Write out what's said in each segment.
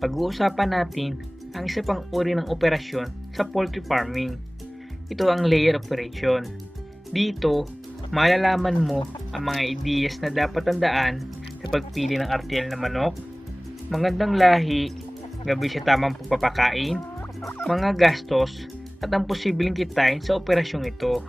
pag-uusapan natin ang isa pang uri ng operasyon sa poultry farming. Ito ang layer operation. Dito, malalaman mo ang mga ideas na dapat tandaan sa pagpili ng RTL na manok, magandang lahi, gabi sa tamang pagpapakain, mga gastos, at ang posibleng kitain sa operasyong ito.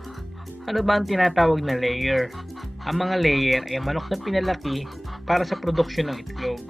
Ano ba ang tinatawag na layer? Ang mga layer ay manok na pinalaki para sa produksyon ng itlog.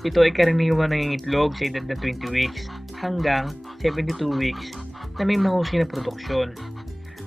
Ito ay karaniwan ng itlog sa edad na 20 weeks hanggang 72 weeks na may mahusay na produksyon.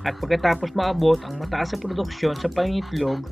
At pagkatapos maabot ang mataas sa produksyon sa pangitlog,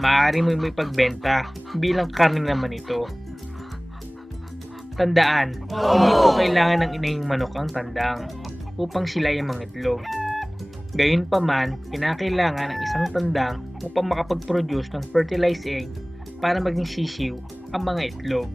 maaari mo may pagbenta bilang karne naman ito. Tandaan, hindi po kailangan ng inahing manok ang tandang upang sila ay mangitlog. Gayunpaman, kinakailangan ng isang tandang upang makapag-produce ng fertilized egg para maging sisiw ang mga itlog.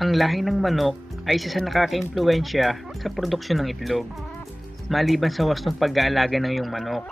Ang lahi ng manok ay isa sa nakaka-impluensya sa produksyon ng itlog. Maliban sa wastong pag-aalaga ng iyong manok.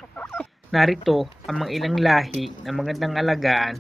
Narito ang mga ilang lahi na magandang alagaan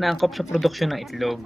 na angkop sa produksyon ng itlog.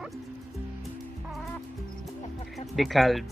DeKalb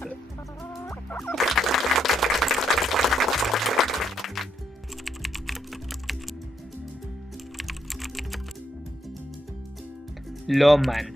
Loman.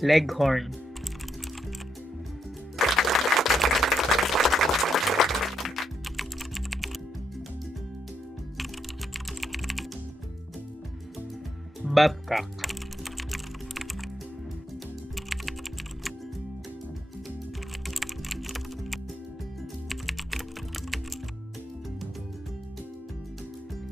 Leghorn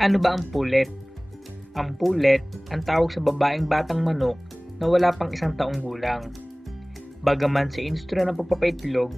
Ano ba ang pulet? Ang pulet ang tawag sa babaeng batang manok na wala pang isang taong gulang. Bagaman sa industriya ng pagpapaitlog,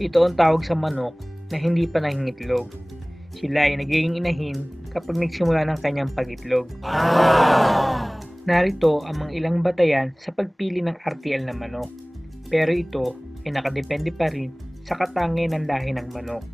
ito ang tawag sa manok na hindi pa nangingitlog. Sila ay nagiging inahin kapag nagsimula ng kanyang pagitlog. Ah! Narito ang mga ilang batayan sa pagpili ng RTL na manok. Pero ito ay nakadepende pa rin sa katangay ng lahi ng manok.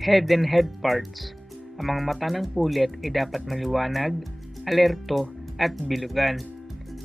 Head and head parts. Ang mga mata ng pulet ay dapat maliwanag, alerto at bilugan.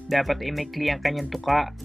Dapat ay maikli ang kanyang tuka.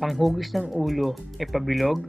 Ang hugis ng ulo ay pabilog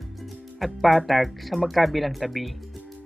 at patag sa magkabilang tabi.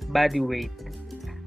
Body weight.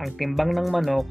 Ang timbang ng manok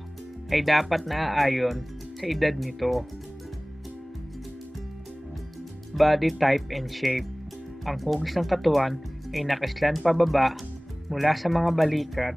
ay dapat naaayon sa edad nito. Body type and shape. Ang hugis ng katawan ay nakislan pababa mula sa mga balikat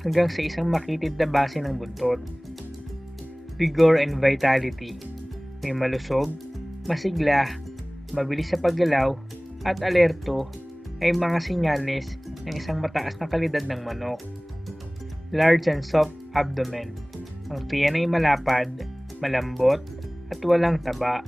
hanggang sa isang makitid na base ng buntot. Vigor and vitality. May malusog, masigla, mabilis sa paggalaw, at alerto ay mga sinyales ng isang mataas na kalidad ng manok. Large and soft abdomen. Ang tiyan ay malapad, malambot, at walang taba.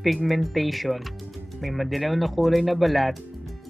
Pigmentation. May madilaw na kulay na balat,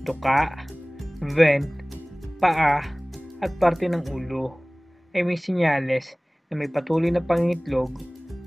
tuka, vent, paa, at parte ng ulo ay may sinyales na may patuloy na pangitlog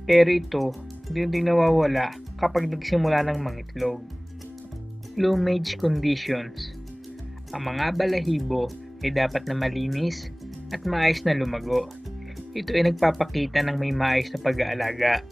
pero ito hindi din nawawala kapag nagsimula ng mangitlog. Plumage conditions Ang mga balahibo ay dapat na malinis at maayos na lumago. Ito ay nagpapakita ng may maayos na pag-aalaga.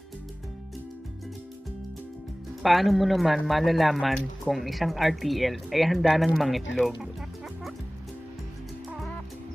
Paano mo naman malalaman kung isang RTL ay handa ng mangitlog?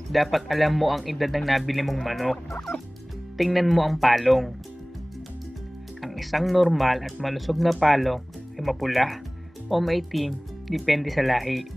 Dapat alam mo ang edad ng nabili mong manok. Tingnan mo ang palong. Ang isang normal at malusog na palong ay mapula o maitim depende sa lahi.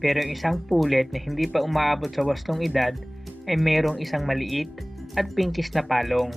Pero yung isang pulet na hindi pa umaabot sa wastong edad ay mayroong isang maliit at pinkish na palong.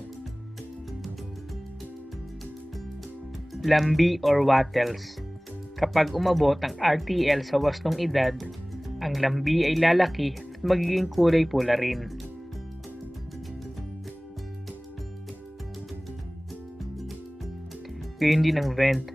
Lambi or wattles. Kapag umabot ang RTL sa wastong edad, ang lambi ay lalaki magiging kulay pula rin. Gayun din ang vent.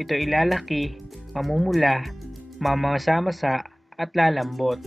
Ito ay lalaki, mamumula, mamasamasa at lalambot.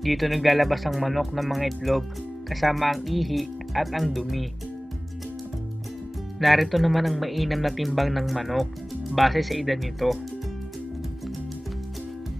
Dito naglalabas ang manok ng mga itlog kasama ang ihi at ang dumi. Narito naman ang mainam na timbang ng manok base sa edad nito.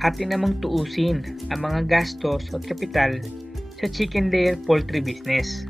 Atin namang tuusin ang mga gastos at kapital sa chicken layer poultry business.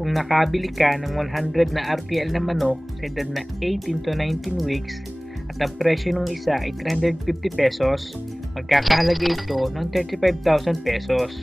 Kung nakabili ka ng 100 na RTL na manok sa edad na 18 to 19 weeks at ang presyo ng isa ay 350 pesos, magkakahalaga ito ng 35,000 pesos.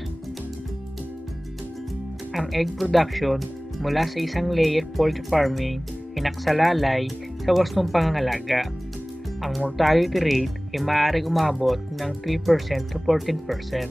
Ang egg production mula sa isang layer poultry farming ay nakasalalay sa wastong pangangalaga. Ang mortality rate ay maaaring umabot ng 3% to 14%.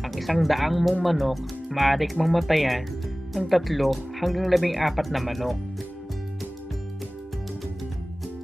Ang isang daang mong manok maaari mamatayan ng tatlo hanggang labing apat na manok.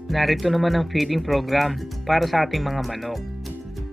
Narito naman ang feeding program para sa ating mga manok.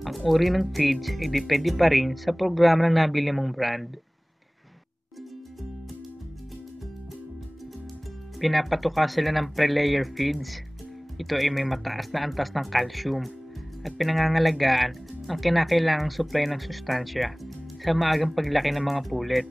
Ang uri ng feeds ay depende pa rin sa programa ng nabili mong brand. Pinapatuka sila ng pre-layer feeds. Ito ay may mataas na antas ng calcium at pinangangalagaan ang kinakailangang supply ng sustansya sa maagang paglaki ng mga pulit.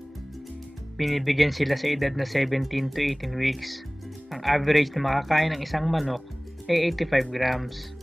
Binibigyan sila sa edad na 17 to 18 weeks. Ang average na makakain ng isang manok ay 85 grams.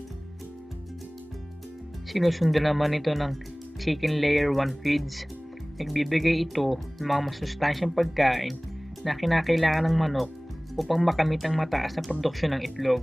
Sinusundan naman ito ng Chicken Layer 1 Feeds. Nagbibigay ito ng mga masustansyang pagkain na kinakailangan ng manok upang makamit ang mataas na produksyon ng itlog.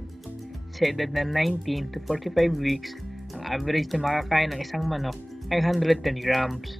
Sa edad na 19 to 45 weeks, ang average na makakain ng isang manok ay 110 grams.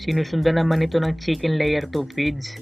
Sinusundan naman ito ng chicken layer 2 feeds.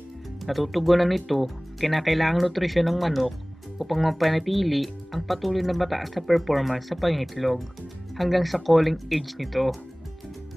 Natutugunan nito kinakailangang nutrisyon ng manok upang mapanatili ang patuloy na mataas na performance sa pangitlog hanggang sa calling age nito.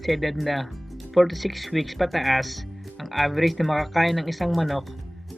Sa edad na 46 weeks pataas, ang average na makakain ng isang manok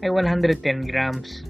ay 110 grams.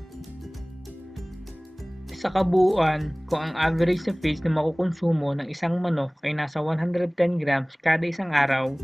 Sa kabuuan, kung ang average na feeds na makukonsumo ng isang manok ay nasa 110 grams kada isang araw,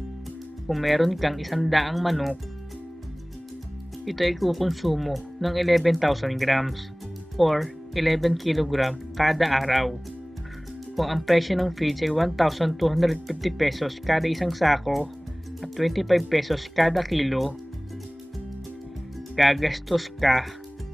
kung meron kang isang daang manok, ito ay kukonsumo ng 11,000 grams or 11 kg kada araw. Kung ang presyo ng feeds ay 1,250 pesos kada isang sako at 25 pesos kada kilo, gagastos ka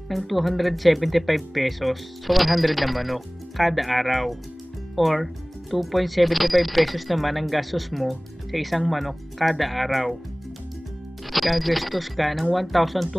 ng 275 pesos sa 100 na manok kada araw or 2.75 pesos naman ang gastos mo sa isang manok kada araw. Gagastos ka ng 1,250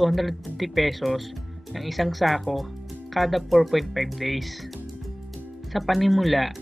pesos ng isang sako kada 4.5 days. Sa panimula,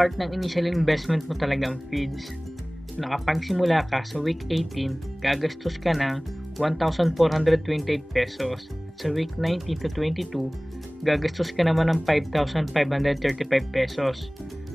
part ng initial investment mo talaga ang feeds. Nakapagsimula ka sa week 18, gagastos ka ng 1,428 pesos. Sa week 19 to 22, gagastos ka naman ng 5,535 pesos.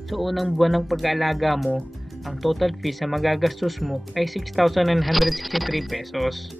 Sa unang buwan ng pag-aalaga mo, ang total fees na magagastos mo ay 6,963 pesos.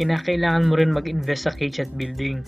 Kinakailangan mo rin mag-invest sa cage at building.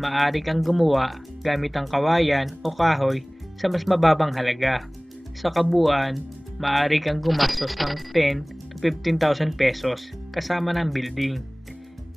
Maaari kang gumawa gamit ang kawayan o kahoy sa mas mababang halaga. Sa kabuuan, maaari kang gumastos ng 10 to 15,000 pesos kasama ng building.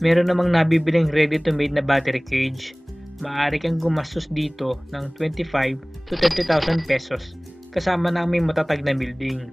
Meron namang nabibiling ready-to-made na battery cage maaari kang gumastos dito ng 25 to 30,000 pesos kasama ang may matatag na building.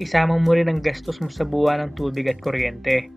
Isama mo rin ang gastos mo sa buwan ng tubig at kuryente.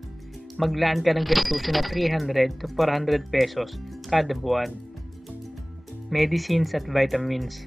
Maglaan ka ng gastusin na 300 to 400 pesos kada buwan. Medicines at vitamins.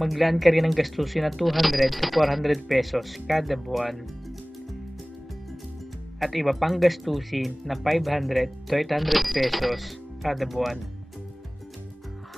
Maglaan ka rin ng gastusin na 200 to 400 pesos kada buwan at iba pang gastusin na 500 to 800 pesos kada buwan.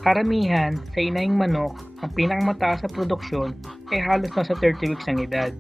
Karamihan sa inahing manok, ang pinakamataas sa produksyon ay halos nasa 30 weeks ng edad.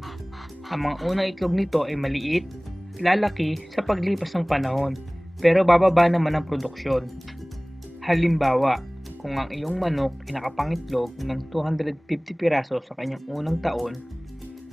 Ang mga unang itlog nito ay maliit, lalaki sa paglipas ng panahon, pero bababa naman ang produksyon. Halimbawa, kung ang iyong manok ay nakapangitlog ng 250 piraso sa kanyang unang taon,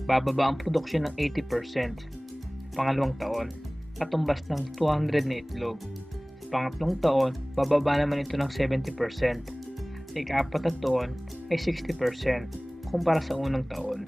bababa ang produksyon ng 80% pangalawang taon, katumbas ng 200 na itlog pangatlong taon, bababa naman ito ng 70%. Ika-apat na taon ay 60% kumpara sa unang taon.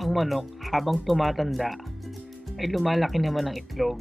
Ang manok habang tumatanda ay lumalaki naman ang itlog.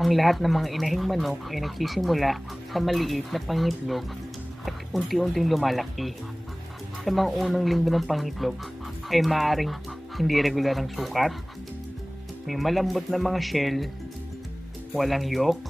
Ang lahat ng mga inahing manok ay nagsisimula sa maliit na pangitlog at unti-unting lumalaki. Sa mga unang linggo ng pangitlog ay maaaring hindi regular ang sukat, may malambot na mga shell, walang yolk,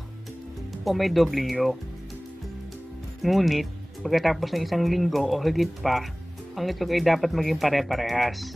o may doble yolk. Ngunit, pagkatapos ng isang linggo o higit pa, ang itlog ay dapat maging pare-parehas.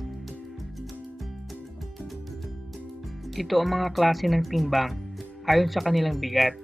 Ito ang mga klase ng timbang ayon sa kanilang bigat.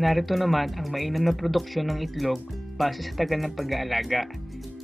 Narito naman ang mainam na produksyon ng itlog base sa tagal ng pag-aalaga.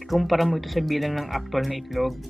Ikumpara mo ito sa bilang ng aktwal na itlog.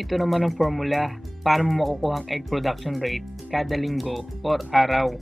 Ito naman ang formula para mo makukuha ang egg production rate kada linggo or araw.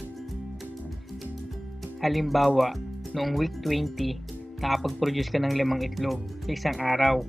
Halimbawa, noong week 20, nakapag-produce ka ng limang itlog sa isang araw.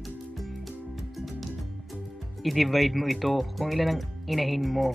I-divide mo ito kung ilan ang inahin mo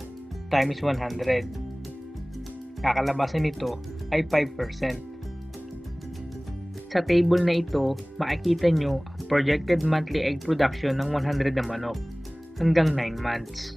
times 100. Kakalabasan nito ay 5%. Sa table na ito, makikita nyo ang projected monthly egg production ng 100 na manok hanggang 9 months.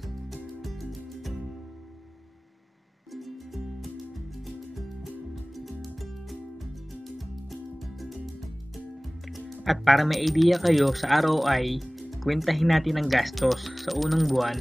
At para may idea kayo sa ROI, kwentahin natin ang gastos sa unang buwan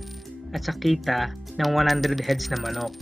at sa kita ng 100 heads na manok.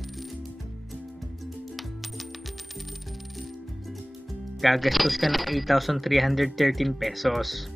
Gagastos ka ng 8,313 pesos.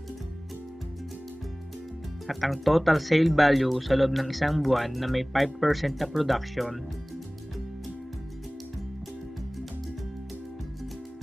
At ang total sale value sa loob ng isang buwan na may 5% na production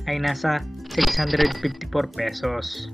ay nasa 654 pesos.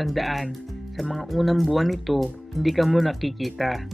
Tandaan, sa mga unang buwan nito, hindi ka muna nakikita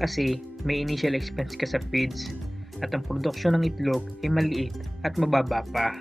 kasi may initial expense ka sa feeds at ang produksyon ng itlog ay maliit at mababa pa.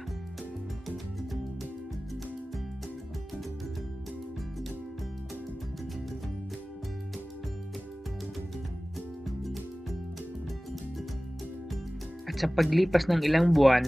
At sa paglipas ng ilang buwan,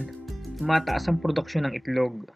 tumataas ang produksyon ng itlog.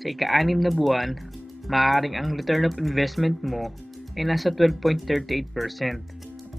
Sa ika-anim na buwan, maaaring ang return of investment mo ay nasa 12.38%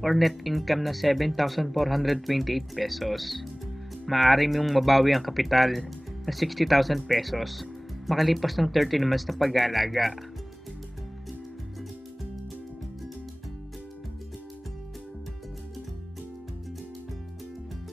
or net income na 7,428 pesos. Maaari mong mabawi ang kapital na 60,000 pesos makalipas ng 13 months na pag-aalaga.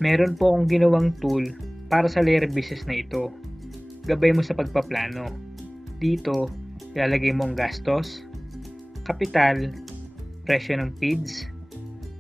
Meron po akong ginawang tool para sa layer business na ito. Gabay mo sa pagpaplano. Dito, ilalagay mo ang gastos, kapital, presyo ng feeds,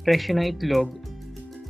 presyo ng itlog,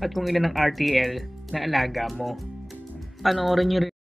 at kung ilan ang RTL na alaga mo. Panoorin nyo rin